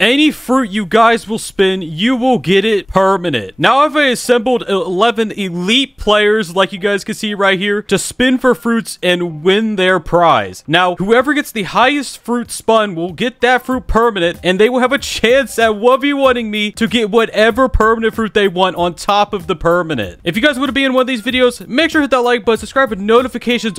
Any fruit you guys will spin, you will get it permanent. Now I've assembled 11 elite players, like you guys can see right here, to spin for fruits and win their prize. Now, whoever gets the highest fruit spun will get that fruit permanent, and they will have a chance at 1v1ing me to get whatever permanent fruit they want on top of the permanent. If you guys want to be in one of these videos, make sure to hit that like button, subscribe with notifications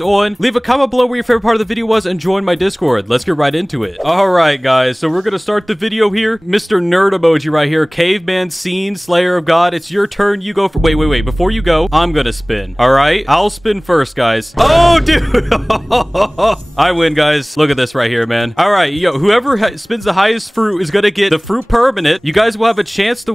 on, leave a comment below where your favorite part of the video was, and join my Discord. Let's get right into it. All right, guys, so we're going to start the video here. Mr. Nerd Emoji right here. Caveman Scene, Slayer of God. It's your turn. You go for... Wait, wait, wait. Before you go, I'm gonna spin. All right? I'll spin first, guys. Oh, dude! I win, guys. Look at this right here, man. All right, yo, whoever spins the highest fruit is gonna get the fruit permanent. You guys will have a chance to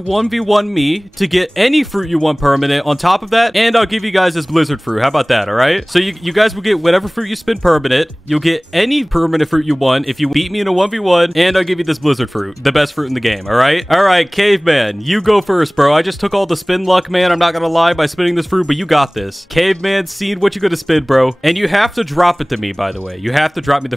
1v1 me to get any fruit you want permanent on top of that, and I'll give you guys this blizzard fruit. How about that, all right? So you, you guys will get whatever fruit you spin permanent. You'll get any permanent fruit you want if you beat me in a 1v1, and I'll give you this blizzard fruit the best fruit in the game, all right? All right, Caveman, you go first, bro. I just took all the spin luck, man. I'm not gonna lie by spinning this fruit, but you got this. Caveman Seed, what you gonna spin, bro? And you have to drop it to me, by the way. You have to drop me the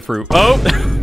fruit. Oh!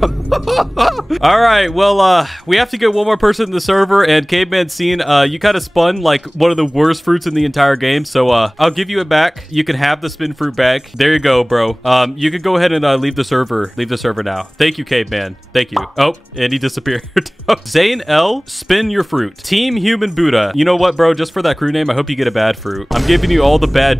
all right, well, uh, we have to get one more person in the server, and Caveman Scene, uh, you kind of spun, like, one of the worst fruits in the entire game, so, uh, I'll give you it back. You can have the spin fruit back. There you go, bro. Um, you can go ahead and, uh, leave the server. Leave the server now. Thank you, Caveman. Thank you. Oh, and he disappeared. Zane L, spin your fruit. Team Human Buddha. You know what, bro? Just for that crew name, I hope you get a bad fruit. I'm giving you all the bad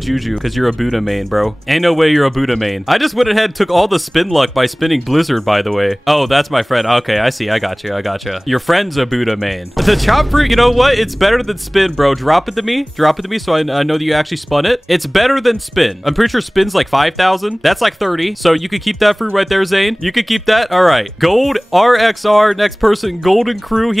juju because you're a Buddha main, bro. Ain't no way you're a Buddha main. I just went ahead and took all the spin luck by spinning Blizzard, by the way. Oh, that's my friend. Okay, I see. I got you. I got you. Your friend's a Buddha main. The chop fruit, you know what? It's better than spin, bro. Drop it to me. Drop it to me so I, I know that you actually spun it. It's better than spin. I'm pretty sure spin's like 5,000. That's like 30. So you could keep that fruit right there, Zane. You could keep that. All right. Gold RXR. Next person, Golden Crew. He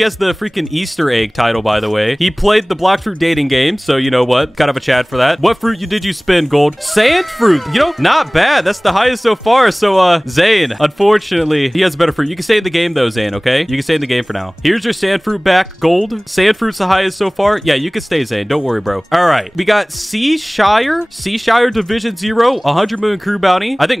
has the freaking Easter egg title, by the way. He played the Blox Fruit dating game, so you know what? Kind of a chat for that. What fruit you did you spin, Gold? Sand fruit. You know, not bad. That's the highest so far. So, uh, Zane, unfortunately, he has better fruit. You can stay in the game, though, Zane, okay? You can stay in the game for now. Here's your sand fruit back, Gold. Sand fruit's the highest so far. Yeah, you can stay, Zane. Don't worry, bro. All right. We got Seashire. Seashire Division Zero, 100 million crew bounty. I think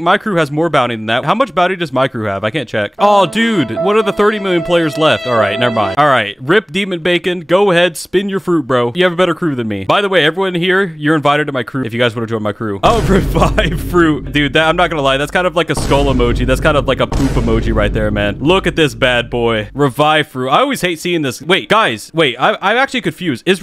my crew has more bounty than that. How much bounty does my crew have? I can't check. Oh, dude. What are the 30 million players left? Right, never mind. All right. Rip Demon Bacon. Go ahead. Spin your fruit, bro. You have a better crew than me. By the way, everyone here, you're invited to my crew if you guys want to join my crew. Oh, revive fruit. Dude, that, I'm not going to lie. That's kind of like a skull emoji. That's kind of like a poop emoji right there, man. Look at this bad boy. Revive fruit. I always hate seeing this. Wait, guys. Wait, I, I'm actually confused. Is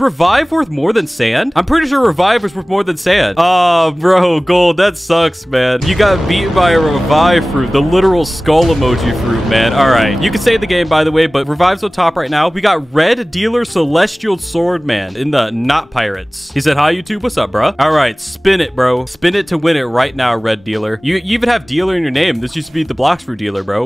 revive worth more than sand? I'm pretty sure revive is worth more than sand. Oh, bro. Gold. That sucks, man. You got beat by a revive fruit. The literal skull emoji fruit, man. All right. You can save the game, by the way, but revive's on top right now. We got red dealer celestial sword man in the not pirates. He said, hi, YouTube. What's up, bro? All right. Spin it, bro. Spin it to win it right now, red dealer. You, you even have dealer in your name. This used to be the Blox Fruit dealer, bro.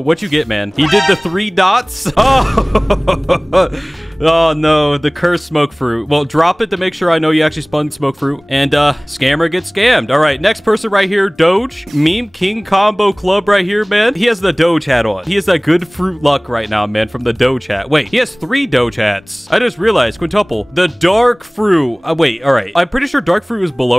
What you get, man? He did the three dots. Oh. Oh no, the cursed smoke fruit. Well, drop it to make sure I know you actually spun smoke fruit. And uh, scammer gets scammed. All right, next person right here, Doge. Meme King Combo Club right here, man. He has the Doge hat on. He has that good fruit luck right now, man, from the Doge hat. Wait, he has three Doge hats. I just realized, quintuple. The Dark Fruit. Uh, wait, all right. I'm pretty sure Dark Fruit is below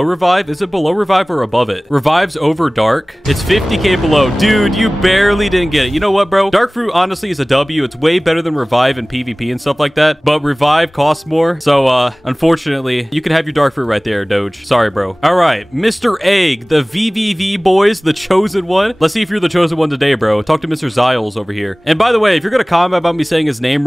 Revive. Is it below Revive or above it? Revive's over Dark. It's 50k below. Dude, you barely didn't get it. You know what, bro? Dark Fruit honestly is a W. It's way better than Revive and PvP and stuff like that but revive costs more. So, uh, unfortunately, you can have your dark fruit right there, Doge. Sorry, bro. All right, Mr. Egg, the VVV boys, the chosen one. Let's see if you're the chosen one today, bro. Talk to Mr. Ziles over here. And by the way, if you're gonna comment about me saying his name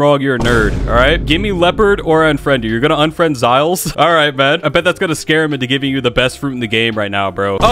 wrong, you're a nerd. All right, give me Leopard or unfriend you. You're gonna unfriend Ziles. All right, man. I bet that's gonna scare him into giving you the best fruit in the game right now, bro.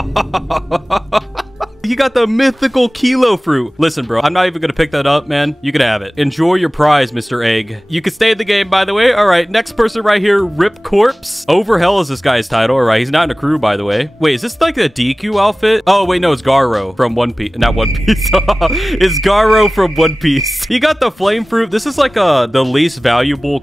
Oh. You got the mythical kilo fruit. Listen, bro, I'm not even to pick that up, man. You can have it. Enjoy your prize, Mr. Egg. You can stay in the game, by the way. All right, next person right here, Rip Corpse. Over Hell is this guy's title. All right, he's not in a crew, by the way. Wait, is this like a DQ outfit? Oh, wait, no, it's Garo from One Piece. Not One Piece. it's Garo from One Piece. He got the flame fruit. This is like uh, the least valuable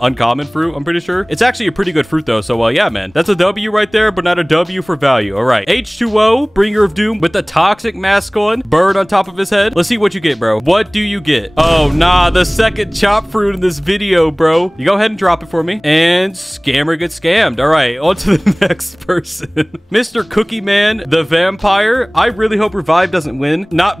uncommon fruit, I'm pretty sure. It's actually a pretty good fruit, though. So, uh, yeah, man. That's a W right there, but not a W for value. All right. H2O, Bringer of Doom with the Toxic Mask mask on, bird on top of his head. Let's see what you get, bro. What do you get? Oh, nah, the second chop fruit in this video, bro. You go ahead and drop it for me. And scammer gets scammed. All right, on to the next person. Mr. Cookie Man, the vampire. I really hope Revive doesn't win. Not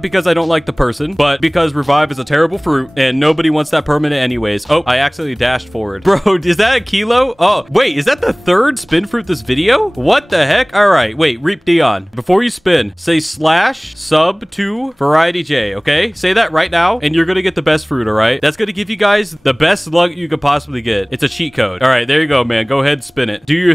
because I don't like the person, but because Revive is a terrible fruit and nobody wants that permanent anyways. Oh, I accidentally dashed forward. Bro, is that a kilo? Oh, wait, is that the third spin fruit this video? What the heck? All right, wait, Reap Dion. Before you spin, say slash sub to VarietyJay, okay? Say that right now, and you're gonna get the best fruit, all right? That's gonna give you guys the best luck you could possibly get. It's a cheat code. All right, there you go, man. Go ahead spin it. Do your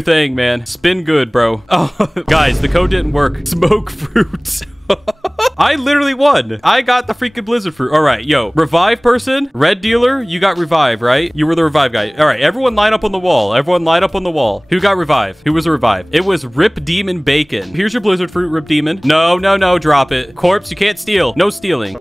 thing, man. Spin good, bro. Oh, guys, the code didn't work. Smoke fruit. I literally won. I got the freaking blizzard fruit. All right, yo, revive person, red dealer, you got revive, right? You were the revive guy. All right, everyone line up on the wall. Everyone line up on the wall. Who got revive? Who was a revive? It was Rip Demon Bacon. Here's your blizzard fruit, Rip Demon. No, no, no, drop it. Corpse, you can't steal. No stealing.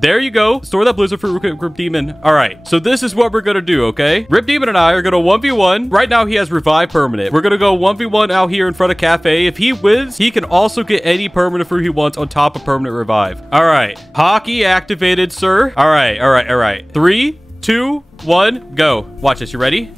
There you go. Store that Blizzard for Rip Demon. All right. So this is what we're going to do, okay? Rip Demon and I are going to 1v1. Right now, he has Revive Permanent. We're going to go 1v1 out here in front of Cafe. If he wins, he can also get any permanent fruit he wants on top of Permanent Revive. All right. Haki activated, sir. All right. All right. All right. Three, two, one, go. Watch this. You ready?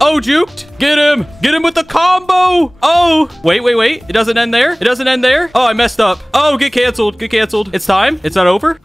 Oh, juked. Get him. Get him with the combo. Oh, wait, wait, wait. It doesn't end there. It doesn't end there. Oh, I messed up. Oh, get canceled. Get canceled. It's time. It's not over.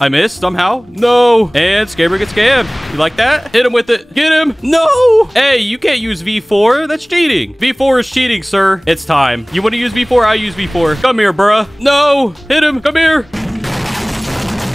I missed somehow. No. And Scammer gets scammed. You like that? Hit him with it. Get him. No. Hey, you can't use V4. That's cheating. V4 is cheating, sir. It's time. You want to use V4? I use V4. Come here, bruh. No. Hit him. Come here.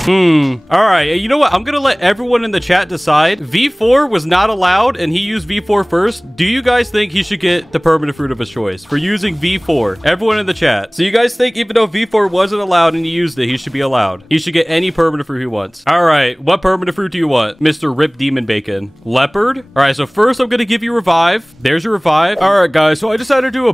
Hmm. All right. You know what? I'm going to let everyone in the chat decide. V4 was not allowed and he used V4 first. Do you guys think he should get the permanent fruit of his choice for using V4? Everyone in the chat. So you guys think even though V4 wasn't allowed and he used it, he should be allowed? He should get any permanent fruit he wants. All right. What permanent fruit do you want? Mr. Rip Demon Bacon. Leopard? All right. So first I'm going to give you revive. There's your revive. All right, guys. So I decided to do a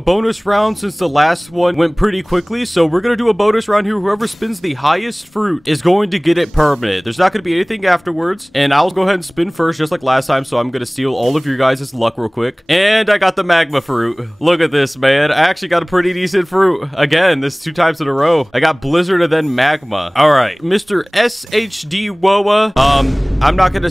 bonus round since the last one went pretty quickly. So we're going to do a bonus round here. Whoever spins the highest fruit is going to get it permanent. There's not going to be anything afterwards. And I'll go ahead and spin first, just like last time. So I'm going to steal all of your guys' luck real quick. And I got the magma fruit. Look at this, man. I actually got a pretty decent fruit. Again, this two times in a row. I got blizzard and then magma. All right. Mr. SHD Woa. Um, I'm not going to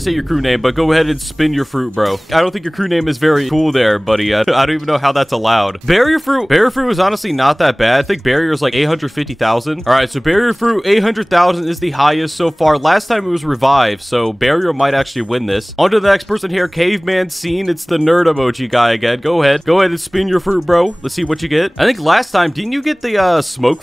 say your crew name, but go ahead and spin your fruit, bro. I don't think your crew name is very cool there, buddy. I, I don't even know how that's allowed. Barrier fruit. Barrier fruit is honestly not that bad. I think barrier is like 850,000. All right. So barrier fruit, 800,000 is the highest so far. Last time it was revived, so barrier might actually win this. On to the next person here. Caveman scene. It's the nerd emoji guy again. Go ahead. Go ahead and spin your fruit, bro. Let's see what you get. I think last time, didn't you get the uh, smoke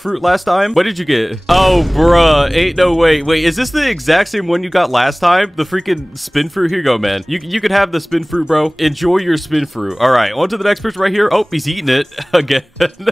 fruit last time? What did you get? Oh, bruh. Ain't no way. Wait, is this the exact same one you got last time? The freaking spin fruit? Here you go, man. You, you can have the spin fruit, bro. Enjoy your spin fruit. All right, on to the next person right here. Oh, he's eating it again.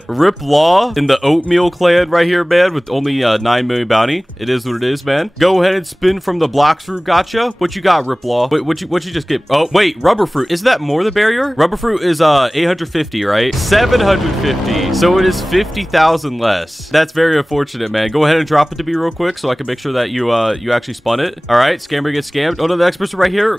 Rip Law in the Oatmeal clan right here, man, with only uh, 9 million bounty. It is what it is, man. Go ahead and spin from the Blox Fruit. Gacha. What you got, Rip Law? Wait, what you what you just get? Oh, wait, rubber fruit. Is that more the barrier? Rubber fruit is uh 850, right? 750. So it is 50,000 less. That's very unfortunate, man. Go ahead and drop it to me real quick so I can make sure that you uh you actually spun it. All right, scammer gets scammed. Oh, no, the next person right here,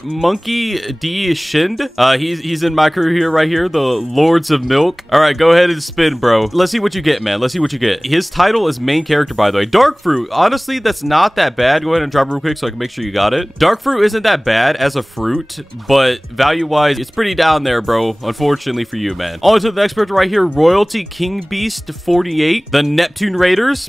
Monkey D Shind. Uh, he's he's in my crew here right here, the Lords of Milk. All right, go ahead and spin, bro. Let's see what you get, man. Let's see what you get. His title is main character, by the way. Dark fruit. Honestly, that's not that bad. Go ahead and drop real quick so I can make sure you got it. Dark fruit isn't that bad as a fruit, but value-wise, it's pretty down there, bro. Unfortunately for you, man. On to the next person right here, Royalty King Beast 48. The Neptune Raiders.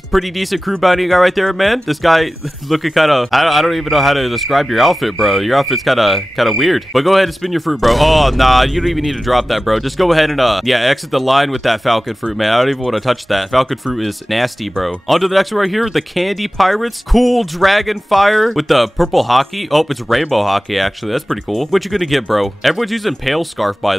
Pretty decent crew bounty guy right there, man. This guy looking kind of... I, I don't even know how to describe your outfit, bro. Your outfit's kind of kind of weird. But go ahead and spin your fruit, bro. Oh, nah. You don't even need to drop that, bro. Just go ahead and, uh, yeah, exit the line with that Falcon fruit, man. I don't even want to touch that. Falcon fruit is nasty, bro. On to the next one right here, the Candy Pirates. Cool Dragon Fire with the purple Haki. Oh, it's rainbow Haki, actually. That's pretty cool. What you gonna get, bro? Everyone's using Pale Scarf, by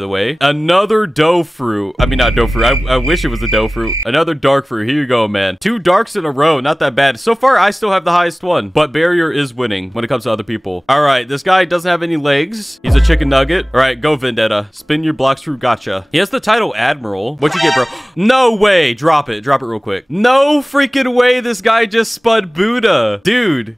the way. Another dough fruit. I mean, not dough fruit. I, I wish it was a dough fruit. Another dark fruit. Here you go, man. Two darks in a row. Not that bad. So far, I still have the highest one, but Barrier is winning when it comes to other people. All right, this guy doesn't have any legs. He's a chicken nugget. All right, go Vendetta. Spin your Blox Fruit gacha. He has the title Admiral. What you get, bro? No way. Drop it. Drop it real quick. No freaking way this guy just spud Buddha. Dude.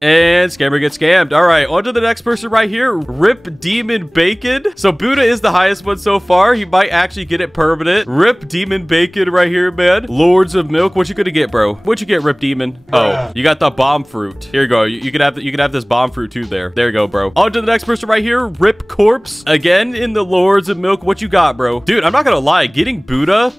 And scammer gets scammed. All right. On to the next person right here. Rip Demon Bacon. So Buddha is the highest one so far. He might actually get it permanent. Rip Demon Bacon right here, man. Lords of Milk. What you gonna get, bro? What you get, Rip Demon? Oh, you got the bomb fruit. Here you go. You, you can have the, you can have this bomb fruit too there. There you go, bro. On to the next person right here. Rip Corpse. Again in the Lords of Milk. What you got, bro? Dude, I'm not gonna lie. Getting Buddha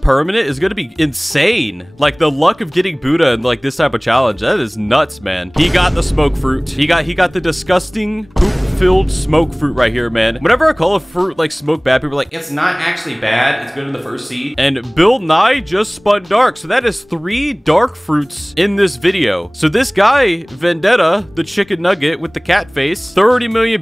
permanent is gonna be insane. Like the luck of getting Buddha in like this type of challenge. That is nuts, man. He got the smoke fruit. He got he got the disgusting poop filled smoke fruit right here, man. Whenever I call a fruit like smoke bad, people are like, it's not actually bad. It's good in the first sea. And Bill Nye just spun dark. So that is three dark fruits in this video. So this guy, Vendetta, the chicken nugget with the cat face, 30 million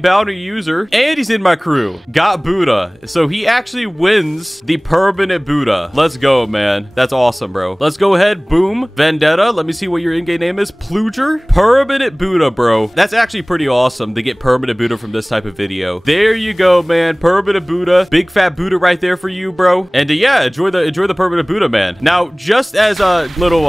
bounty user, and he's in my crew, got Buddha. So he actually wins the permanent Buddha. Let's go, man. That's awesome, bro. Let's go ahead. Boom. Vendetta. Let me see what your in-game name is. Pluger. Permanent Buddha, bro. That's actually pretty awesome to get permanent Buddha from this type of video. There you go, man. Permanent Buddha. Big fat Buddha right there for you, bro. And uh, yeah, enjoy the enjoy the permanent Buddha, man. Now, just as a little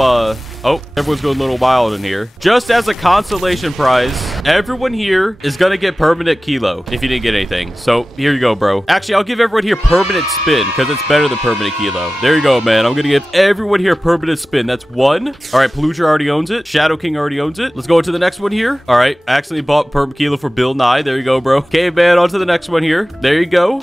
uh Oh, everyone's going a little wild in here. Just as a consolation prize, everyone here is going to get permanent kilo if you didn't get anything. So here you go, bro. Actually, I'll give everyone here permanent spin because it's better than permanent kilo. There you go, man. I'm going to give everyone here permanent spin. That's one. All right, Paluja already owns it. Shadow King already owns it. Let's go to the next one here. All right, accidentally bought permanent kilo for Bill Nye. There you go, bro. Okay, man, on to the next one here. There you go.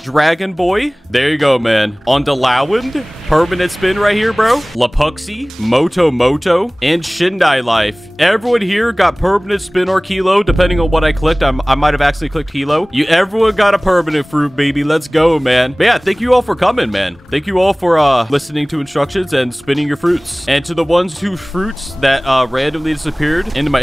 Dragon Boy. There you go, man. On to Lowend. Permanent spin right here, bro. Lapuxi. Moto Moto and Shindai Life. Everyone here got permanent spin or kilo, depending on what I clicked. I'm, i might have actually clicked kilo. You, everyone got a permanent fruit, baby. Let's go, man. But yeah, thank you all for coming, man. Thank you all for uh, listening to instructions and spinning your fruits. And to the ones whose fruits that uh, randomly disappeared into my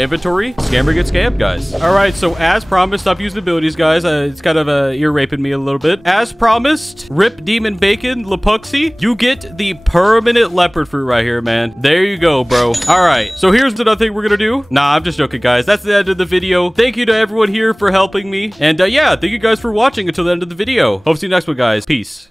inventory, scammer gets scammed, guys. All right, so as promised, stop using abilities, guys. Uh, it's kind of uh, ear raping me a little bit. As promised, Rip Demon Bacon Lapuxi, you get the permanent leopard fruit right here, man. There you go, bro. All right, so here's another thing we're gonna do. Nah, I'm just joking, guys. That's the end of the video. Thank you to everyone here for helping me. And uh, yeah, thank you guys for watching until the end of the video. Hope to see you next one, guys. Peace.